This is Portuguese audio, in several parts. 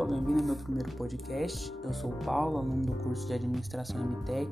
bem-vindo ao meu primeiro podcast. Eu sou Paulo, aluno do curso de Administração MTech.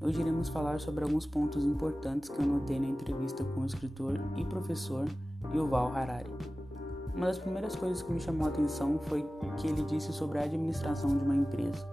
Hoje iremos falar sobre alguns pontos importantes que eu notei na entrevista com o escritor e professor Yuval Harari. Uma das primeiras coisas que me chamou a atenção foi que ele disse sobre a administração de uma empresa,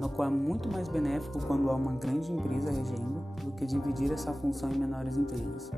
no qual é muito mais benéfico quando há uma grande empresa regendo do que dividir essa função em menores empresas.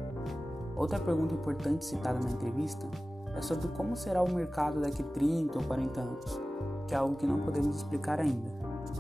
Outra pergunta importante citada na entrevista é sobre como será o mercado daqui 30 ou 40 anos, que é algo que não podemos explicar ainda,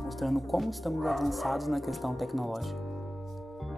mostrando como estamos avançados na questão tecnológica.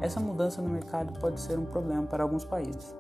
Essa mudança no mercado pode ser um problema para alguns países,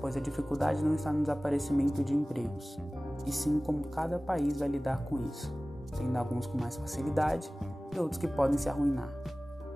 pois a dificuldade não está no desaparecimento de empregos, e sim como cada país vai lidar com isso, tendo alguns com mais facilidade e outros que podem se arruinar,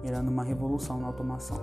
gerando uma revolução na automação.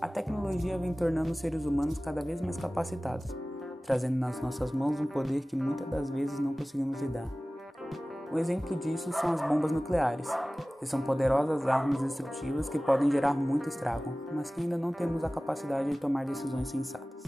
A tecnologia vem tornando os seres humanos cada vez mais capacitados, trazendo nas nossas mãos um poder que muitas das vezes não conseguimos lidar. Um exemplo disso são as bombas nucleares, que são poderosas armas destrutivas que podem gerar muito estrago, mas que ainda não temos a capacidade de tomar decisões sensatas.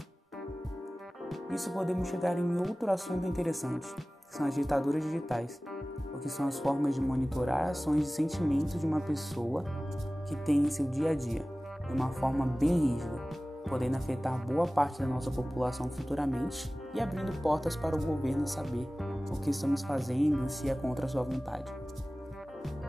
Isso podemos chegar em outro assunto interessante, que são as ditaduras digitais, o que são as formas de monitorar ações e sentimentos de uma pessoa que tem em seu dia a dia, de uma forma bem rígida, podendo afetar boa parte da nossa população futuramente e abrindo portas para o governo saber o que estamos fazendo e se é contra sua vontade.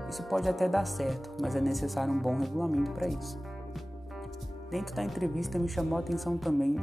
Isso pode até dar certo, mas é necessário um bom regulamento para isso. Dentro da entrevista me chamou a atenção também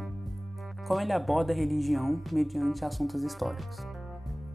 como ele aborda a religião mediante assuntos históricos.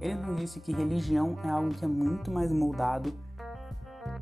Ele nos disse que religião é algo que é muito mais moldado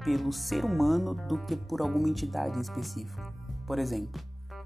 pelo ser humano do que por alguma entidade em específico. Por exemplo,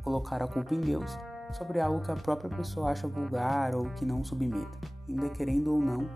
colocar a culpa em Deus sobre algo que a própria pessoa acha vulgar ou que não submeta. Ainda querendo ou não,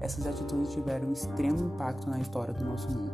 essas atitudes tiveram um extremo impacto na história do nosso mundo.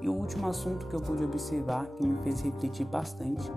E o último assunto que eu pude observar que me fez refletir bastante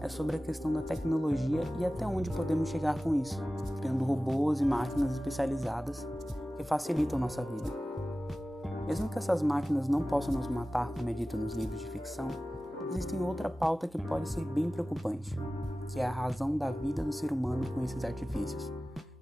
é sobre a questão da tecnologia e até onde podemos chegar com isso, criando robôs e máquinas especializadas que facilitam nossa vida. Mesmo que essas máquinas não possam nos matar, como é dito nos livros de ficção, existe outra pauta que pode ser bem preocupante, que é a razão da vida do ser humano com esses artifícios.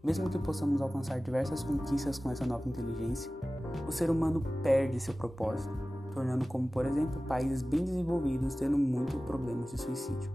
Mesmo que possamos alcançar diversas conquistas com essa nova inteligência, o ser humano perde seu propósito, tornando como, por exemplo, países bem desenvolvidos tendo muitos problemas de suicídio.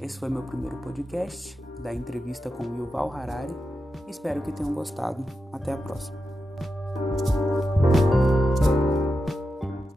Esse foi meu primeiro podcast da entrevista com Yuval Harari. Espero que tenham gostado. Até a próxima.